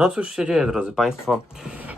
No cóż się dzieje, drodzy Państwo.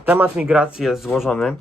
Temat migracji jest złożony,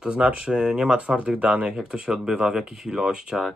to znaczy nie ma twardych danych, jak to się odbywa, w jakich ilościach,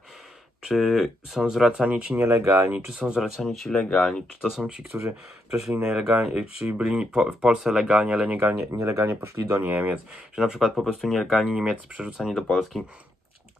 czy są zwracani ci nielegalni, czy są zwracani ci legalni, czy to są ci, którzy przeszli nielegalnie, czyli byli po, w Polsce legalnie, ale nielegalnie, nielegalnie poszli do Niemiec, czy na przykład po prostu nielegalni Niemieccy przerzucani do Polski.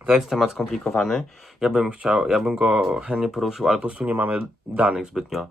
To jest temat skomplikowany. Ja bym chciał, ja bym go chętnie poruszył, ale po prostu nie mamy danych zbytnio,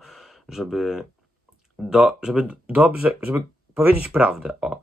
żeby do, żeby dobrze, żeby powiedzieć prawdę, o.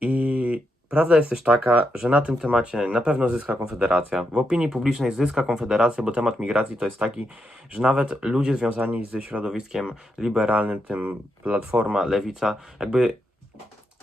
I prawda jest też taka, że na tym temacie na pewno zyska Konfederacja. W opinii publicznej zyska Konfederacja, bo temat migracji to jest taki, że nawet ludzie związani ze środowiskiem liberalnym, tym Platforma, Lewica, jakby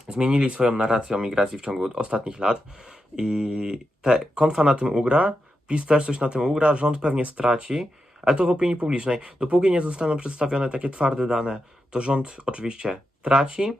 zmienili swoją narrację o migracji w ciągu ostatnich lat i te konfa na tym ugra, PiS też coś na tym ugra, rząd pewnie straci, ale to w opinii publicznej. Dopóki nie zostaną przedstawione takie twarde dane, to rząd oczywiście traci,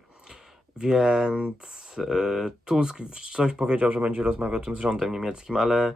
więc y, Tusk coś powiedział, że będzie rozmawiał o tym z rządem niemieckim, ale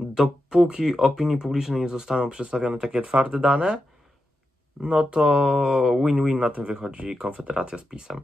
dopóki opinii publicznej nie zostaną przedstawione takie twarde dane, no to win-win na tym wychodzi Konfederacja z PiSem.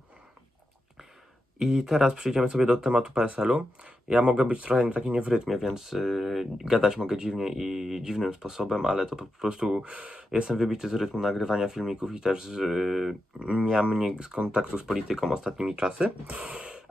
I teraz przejdziemy sobie do tematu PSL-u. Ja mogę być trochę taki nie w rytmie, więc yy, gadać mogę dziwnie i dziwnym sposobem, ale to po prostu jestem wybity z rytmu nagrywania filmików i też yy, miałem mniej z kontaktu z polityką ostatnimi czasy.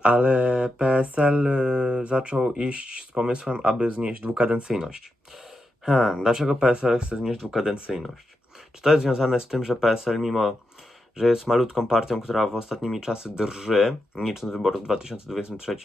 Ale PSL yy, zaczął iść z pomysłem, aby znieść dwukadencyjność. Ha, dlaczego PSL chce znieść dwukadencyjność? Czy to jest związane z tym, że PSL mimo że jest malutką partią, która w ostatnimi czasy drży, licząc wyborów w 2023,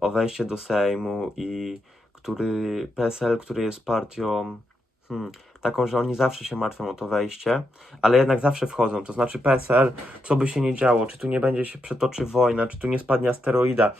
o wejście do Sejmu i który PSL, który jest partią hmm, taką, że oni zawsze się martwią o to wejście, ale jednak zawsze wchodzą. To znaczy PSL, co by się nie działo, czy tu nie będzie się przetoczy wojna, czy tu nie spadnie asteroida,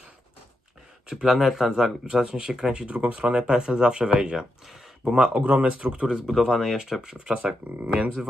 czy planeta za, zacznie się kręcić drugą stronę, PSL zawsze wejdzie. Bo ma ogromne struktury zbudowane jeszcze w czasach między,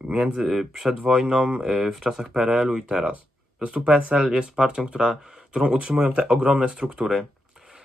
między, y, przed wojną, y, w czasach PRL-u i teraz. Po prostu PSL jest partią, która, którą utrzymują te ogromne struktury.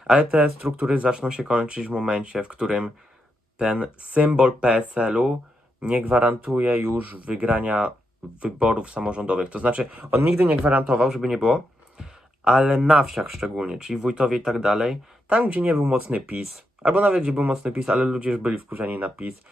Ale te struktury zaczną się kończyć w momencie, w którym ten symbol PSL-u nie gwarantuje już wygrania wyborów samorządowych. To znaczy, on nigdy nie gwarantował, żeby nie było, ale na wsiach szczególnie, czyli Wójtowie i tak dalej, tam gdzie nie był mocny PiS, albo nawet gdzie był mocny PiS, ale ludzie już byli wkurzeni na PiS,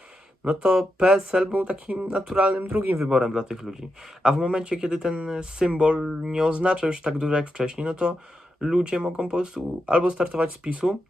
no to PSL był takim naturalnym drugim wyborem dla tych ludzi. A w momencie, kiedy ten symbol nie oznacza już tak dużo jak wcześniej, no to ludzie mogą po prostu albo startować z PiSu,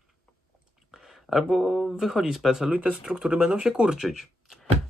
albo wychodzić z PSL-u i te struktury będą się kurczyć.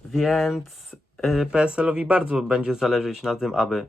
Więc y, PSL-owi bardzo będzie zależeć na tym, aby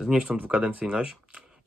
znieść tą dwukadencyjność.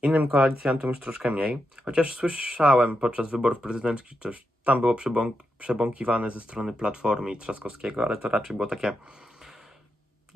Innym koalicjantom już troszkę mniej. Chociaż słyszałem podczas wyborów prezydenckich, też tam było przebąk, przebąkiwane ze strony Platformy i Trzaskowskiego, ale to raczej było takie,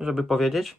żeby powiedzieć.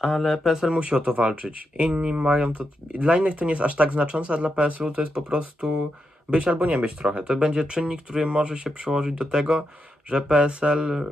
Ale PSL musi o to walczyć. Inni mają to. Dla innych to nie jest aż tak znaczące, a dla PSL-u to jest po prostu być albo nie być trochę. To będzie czynnik, który może się przyłożyć do tego, że PSL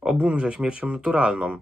obumrze śmiercią naturalną.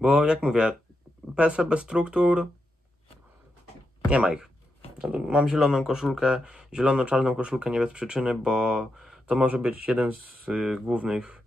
Bo jak mówię, PSL bez struktur nie ma ich. Mam zieloną koszulkę, zielono-czarną koszulkę nie bez przyczyny, bo to może być jeden z y, głównych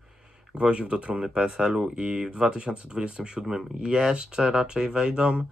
gwoździów do trumny PSL-u i w 2027 jeszcze raczej wejdą,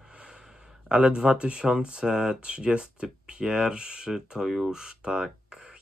ale 2031 to już tak,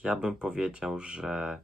ja bym powiedział, że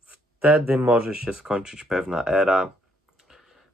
wtedy może się skończyć pewna era.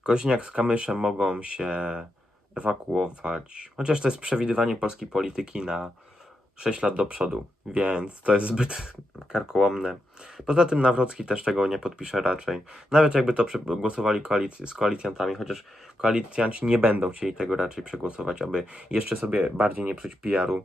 Koźniak z Kamyszem mogą się ewakuować. Chociaż to jest przewidywanie polskiej polityki na 6 lat do przodu, więc to jest zbyt karkołomne. Poza tym Nawrocki też tego nie podpisze raczej. Nawet jakby to przegłosowali koalic- z koalicjantami, chociaż koalicjanci nie będą chcieli tego raczej przegłosować, aby jeszcze sobie bardziej nie psuć PR-u.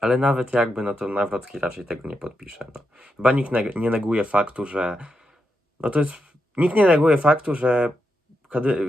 Ale nawet jakby, no to Nawrocki raczej tego nie podpisze. No. Chyba nikt neg- nie neguje faktu, że. No to jest. Nikt nie neguje faktu, że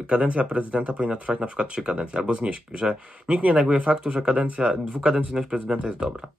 kadencja prezydenta powinna trwać na przykład trzy kadencje, albo znieść, że nikt nie neguje faktu, że kadencja, dwukadencyjność prezydenta jest dobra.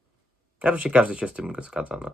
Ja raczej każdy się z tym zgadza. No.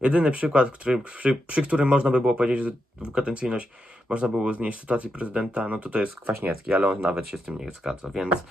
Jedyny przykład, który, przy, przy którym można by było powiedzieć, że dwukadencyjność można było znieść w sytuacji prezydenta, no to to jest Kwaśniewski, ale on nawet się z tym nie zgadza, więc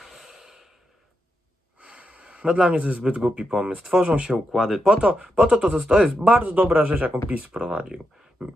no dla mnie to jest zbyt głupi pomysł. Tworzą się układy. Po to, po to, to, to, to jest bardzo dobra rzecz, jaką PiS wprowadził.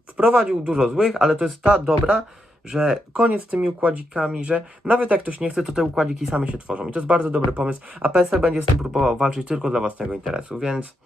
Wprowadził dużo złych, ale to jest ta dobra, że koniec z tymi układzikami, że nawet jak ktoś nie chce, to te układziki same się tworzą. I to jest bardzo dobry pomysł, a PSL będzie z tym próbował walczyć tylko dla własnego interesu, więc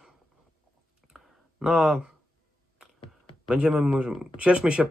no będziemy cieszmy się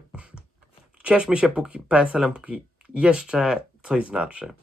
cieszmy się póki PSL-em, póki jeszcze coś znaczy.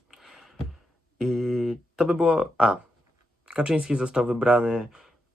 I to by było. A. Kaczyński został wybrany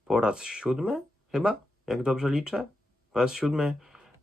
po raz siódmy, chyba, jak dobrze liczę. Po raz siódmy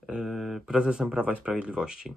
yy, prezesem Prawa i Sprawiedliwości.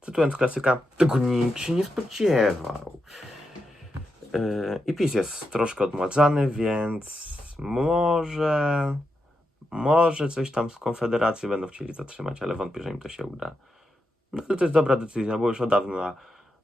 Cytując klasyka, tego nikt się nie spodziewał. Yy, I PiS jest troszkę odmładzany, więc może. Może coś tam z Konfederacji będą chcieli zatrzymać, ale wątpię, że im to się uda. No to jest dobra decyzja, bo już od dawna.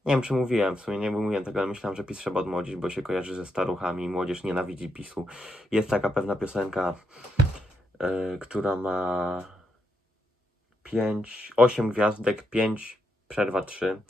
Nie wiem, czy mówiłem, w sumie nie mówiłem tego, ale myślałem, że PiS trzeba odmłodzić, bo się kojarzy ze staruchami i młodzież nienawidzi PiSu. Jest taka pewna piosenka, yy, która ma 5, 8 gwiazdek, 5, przerwa 3.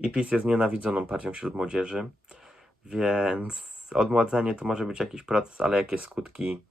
I PiS jest nienawidzoną partią wśród młodzieży, więc odmładzenie to może być jakiś proces, ale jakie skutki,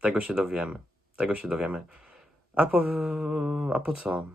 tego się dowiemy. Tego się dowiemy. A po, a po co?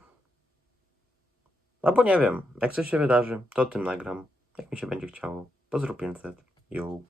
Albo nie wiem, jak coś się wydarzy, to o tym nagram. Jak mi się będzie chciało. Pozdro 500. Yo.